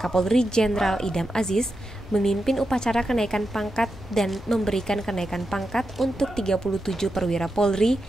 Kapolri Jenderal Idam Aziz memimpin upacara kenaikan pangkat dan memberikan kenaikan pangkat untuk 37 perwira Polri.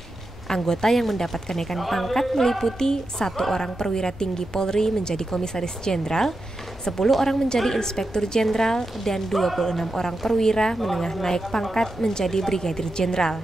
Anggota yang mendapat kenaikan pangkat meliputi satu orang perwira tinggi Polri menjadi komisaris jenderal, 10 orang menjadi inspektur jenderal, dan 26 orang perwira menengah naik pangkat menjadi brigadir jenderal.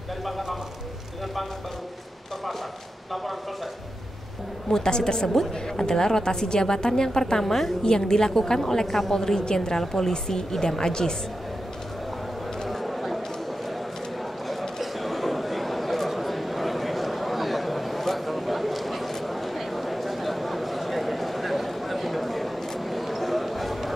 Mutasi tersebut adalah rotasi jabatan yang pertama yang dilakukan oleh Kapolri Jenderal Polisi Idam Aziz.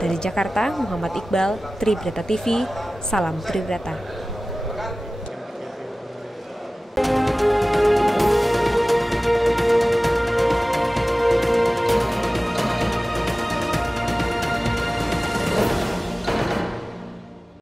Dari Jakarta, Muhammad Iqbal, Tribrata TV, Salam Tribrata.